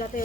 যাতে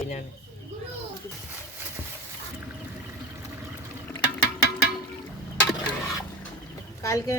কালকে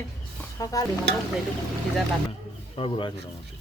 সকাল সবগুলো আছে মোটামুটি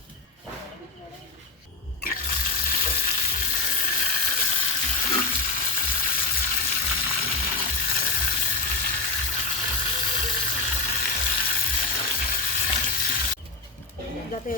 যাতে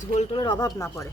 ঝোল টোলের অভাব না পড়ে।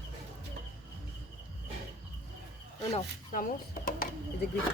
নাও চামচ। এই যে গ্রিন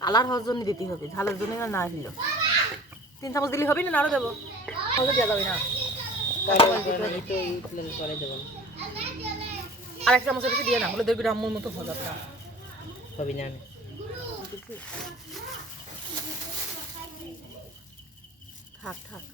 কালার হওয়ার জন্য দিতে হবে ঝালের জন্য না দিল তিন চামচ দিলে হবে না আরও দেবো? দেওয়া যাবে না। আর এক চামচের বেশি দিয়ে না হলে দেখবি রাম্মুর মতো হবে না থাক থাক।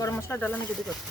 গরম মশলা ডাল আমি যদি করছি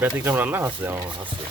ব্যতিক্রম রান্না আছে, আমার আছে।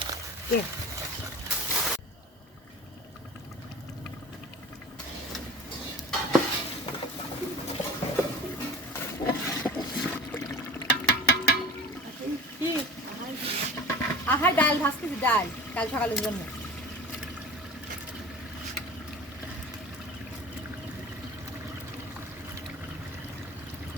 ডাল ভাজতেছি, ডাল। কাল সকালের জন্য।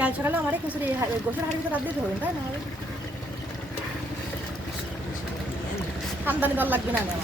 কাল সকালে আমার খিচুড়ি গোসল হাড়ি তো দিতে হবে, তাই না আমাদের? খামদানি দল লাগবে না আমার।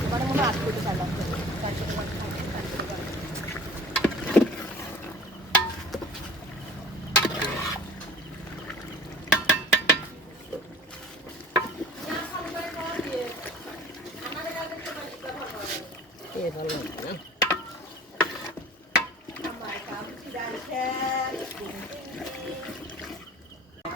এবারে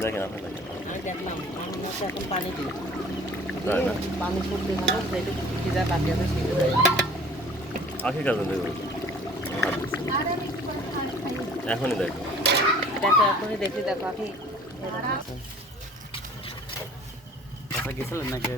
দেখেন আপনি দেখেন দেখলাম আমি মতো এখন পানি দিই পানি ফুটলে মানুষ যেটু ভিজা পাতি আছে সেটা দেয় আখি কাজ দেখো এখনই দেখো। দেখো এখনই দেখি আচ্ছা গেছিলেন নাকি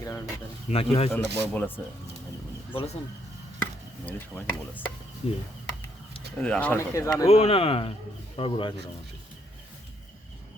গ্রামের ভিতরে? না কি হয়েছে বলেছে। বলেছেন? সবাইকে বলেছে। কথা। ও না সবগুলো আছে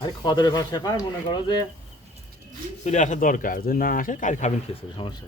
আরে খদরে ভাষা পায় মনে করো যে চলে আসার দরকার। যদি না আসে কার খাবেন খেয়েছে সমস্যা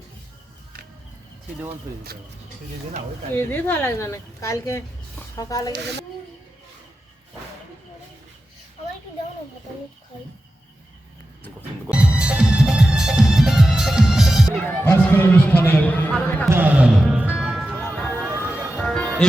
কালকে সকালে।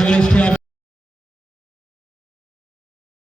আজকের